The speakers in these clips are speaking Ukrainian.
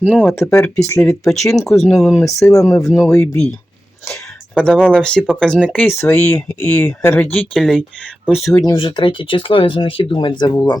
Ну, а тепер після відпочинку з новими силами в новий бій. Подавала всі показники свої і родителей, бо сьогодні вже третє число, я за них і думати забула.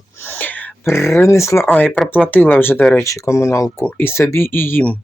Принесла, а, і проплатила вже, до речі, комуналку і собі, і їм.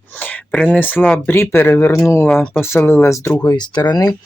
Принесла брі, перевернула, поселила з другої сторони,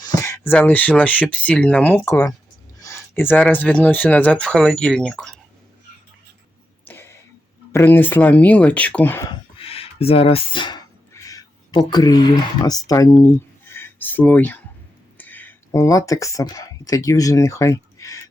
залишила, щоб сіль намокла. І зараз відносю назад в холодильник. Принесла мілочку. Зараз покрию останній слой латексом, і тоді вже нехай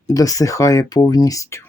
досихає повністю.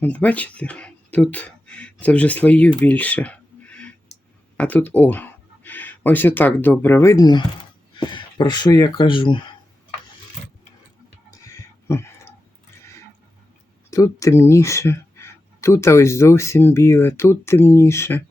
От бачите, тут це вже слоїв більше. А тут о, ось отак добре видно, про що я кажу. Тут темніше. Тут ось зовсім біле, тут темніше.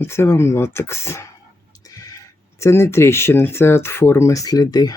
Оце вам латекс. Це не тріщини, це від форми сліди.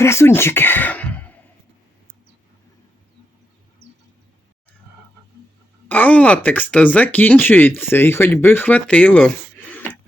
Красунчики. А латекс-то закінчується і хоч би хватило.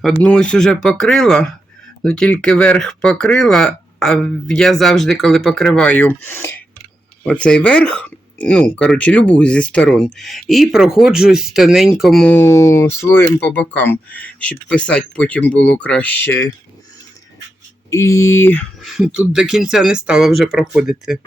Одну ось уже покрила, ну тільки верх покрила, а я завжди, коли покриваю оцей верх, ну, коротше, любу зі сторон, і проходжусь тоненькому слоєм по бокам, щоб писати потім було краще. І тут до кінця не стала вже проходити,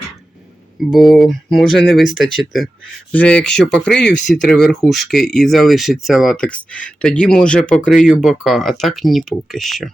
бо може не вистачити. Вже якщо покрию всі три верхушки і залишиться латекс, тоді, може, покрию бока, а так ні поки що.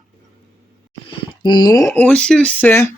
Ну, ось і все.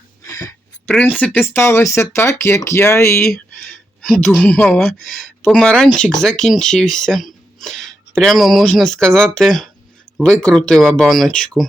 В принципі, сталося так, як я і думала. Помаранчик закінчився. Прямо, можна сказати, викрутила баночку.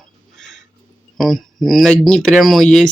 На дні прямо є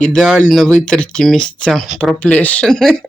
ідеально витерті місця проплешини.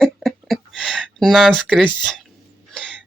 Наскрізь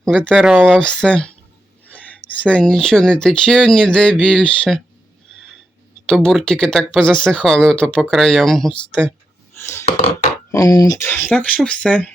витирала все. Все, нічого не тече ніде більше. То буртики так позасихали, ото по краям густе. От, так що все.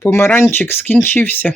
Помаранчик скінчився.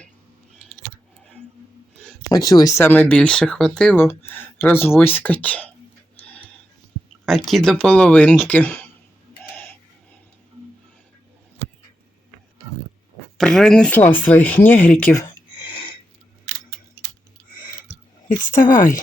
Оцю ось саме більше хватило розвоськать. А ті до половинки. Принесла своїх негриків. Відставай.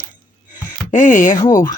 Ей, агов.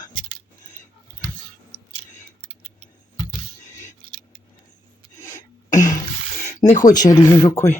Не хоче одною рукою.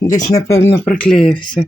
Десь, напевно, приклеївся.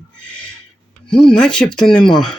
Ну, начебто нема.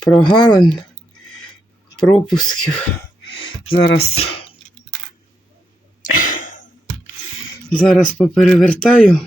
Прогалин, пропусків. Зараз. Зараз поперевертаю.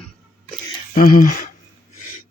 Ага,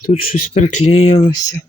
тут щось приклеїлося.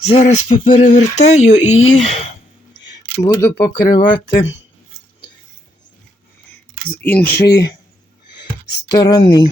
Зараз поперевертаю і буду покривати з іншої сторони.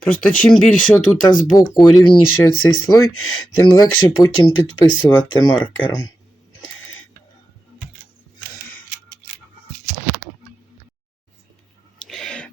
Просто чим більше тут збоку рівніше цей слой, тим легше потім підписувати маркером.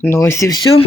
Ну ось і все.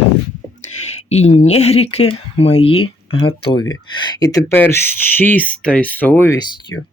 І негрики мої готові. І тепер з чистою совістю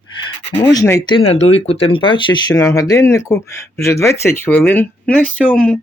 можна йти на дойку, тим паче, що на годиннику вже 20 хвилин на сьому.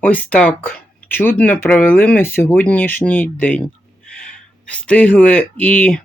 Ось так чудно провели ми сьогоднішній день. Встигли і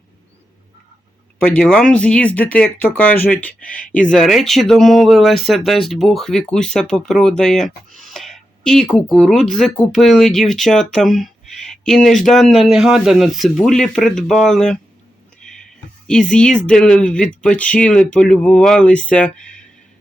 по ділам з'їздити, як то кажуть, і за речі домовилася, дасть Бог вікуся попродає. І кукурудзи купили дівчатам, і нежданно негадано цибулі придбали. І з'їздили, відпочили, полюбувалися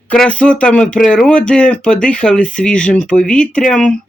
красотами природи, подихали свіжим повітрям.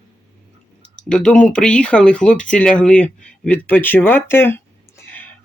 Додому приїхали, хлопці лягли відпочивати.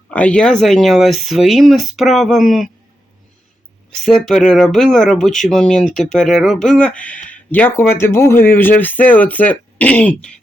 А я зайнялась своїми справами. Все переробила, робочі моменти переробила. Дякувати Богові, вже все оце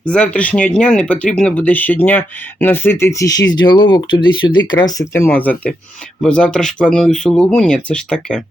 з завтрашнього дня не потрібно буде щодня носити ці шість головок туди-сюди, красити, мазати. Бо завтра ж планую сулугуня, це ж таке.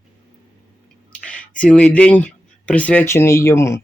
Цілий день присвячений йому.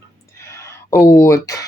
От.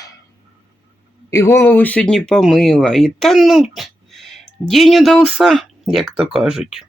І голову сьогодні помила. І та ну, день удався, як то кажуть.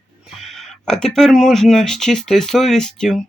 А тепер можна з чистою совістю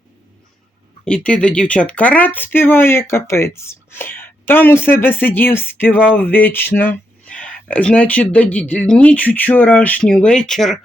йти до дівчат. Карат співає капець. Там у себе сидів, співав вічно. Значить, до ніч вчорашню вечір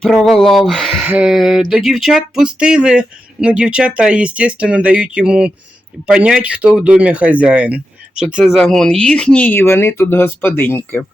провалав. Е, До дівчат пустили, ну, дівчата, звісно, дають йому понять, хто в домі хазяїн. Що це загон їхній, і вони тут господиньки.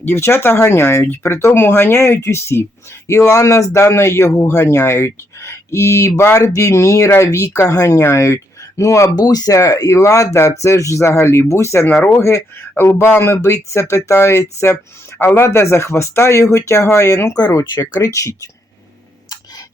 Дівчата ганяють, при тому ганяють усі. І Лана з Даною його ганяють, і Барбі, Міра, Віка ганяють. Ну, а Буся і Лада, це ж взагалі Буся на роги лбами биться, питається, а Лада за хвоста його тягає. Ну, коротше, кричить.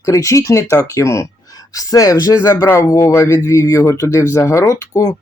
Кричить не так йому. Все, вже забрав Вова, відвів його туди в загородку.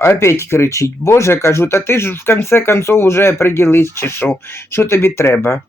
Опять кричить. Боже, кажу, та ти ж в конце концов уже определись, чи що, що тобі треба.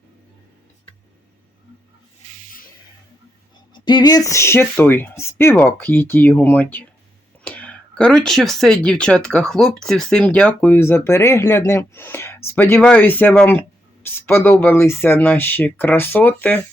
Півець ще той, співак, їті його мать. Коротше, все, дівчатка, хлопці, всім дякую за перегляди. Сподіваюся, вам сподобалися наші красоти,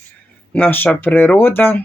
наша природа.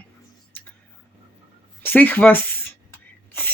Всіх вас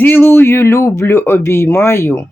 цілую, люблю, обіймаю.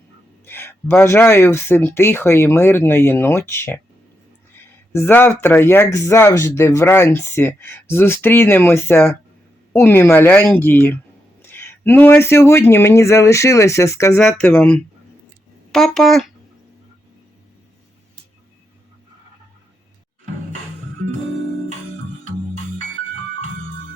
Бажаю всім тихої, мирної ночі. Завтра, як завжди, вранці зустрінемося у Мімаляндії. Ну, а сьогодні мені залишилося сказати вам па-па.